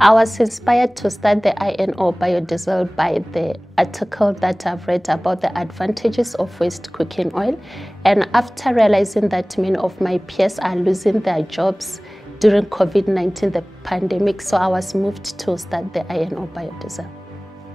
I was inspired to start the INO biodiesel by the article that I've read about the advantages of waste cooking oil. And after realizing that many of my peers are losing their jobs during COVID-19, the pandemic, so I was moved to start the INO biodiesel.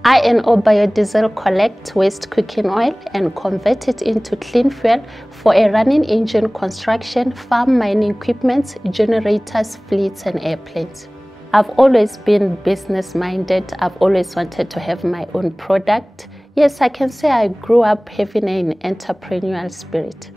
INO biodiesel collect waste cooking oil and convert it into clean fuel for a running engine construction, farm mining equipment, generators, fleets and airplanes. I've always been business minded. I've always wanted to have my own product. Yes, I can say I grew up having an entrepreneurial spirit.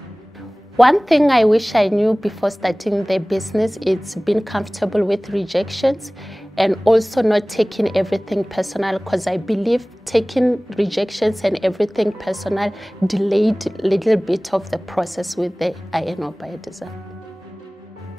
One thing I wish I knew before starting the business is being comfortable with rejections and also not taking everything personal because I believe taking rejections and everything personal delayed a little bit of the process with the INO biodiesel.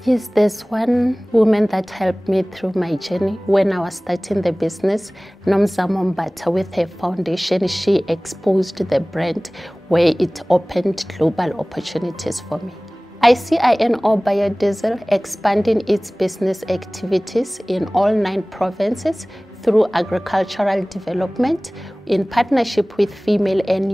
Yes, there's one woman that helped me through my journey when I was starting the business, Nomzamo Mbatha, with her foundation. She exposed the brand where it opened global opportunities for me. I see INO Biodiesel expanding its business activities in all nine provinces through agricultural development in partnership with female and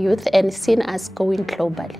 youth and seen as going globally.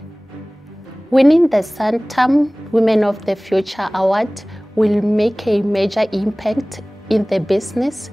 Winning the Santam Women of the Future Award will make a major impact in the business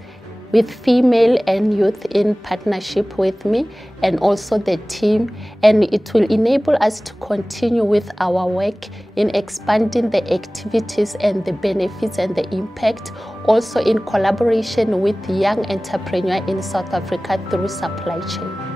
with female and youth in partnership with me and also the team and it will enable us to continue with our work in expanding the activities and the benefits and the impact also in collaboration with young entrepreneurs in South Africa through supply chain.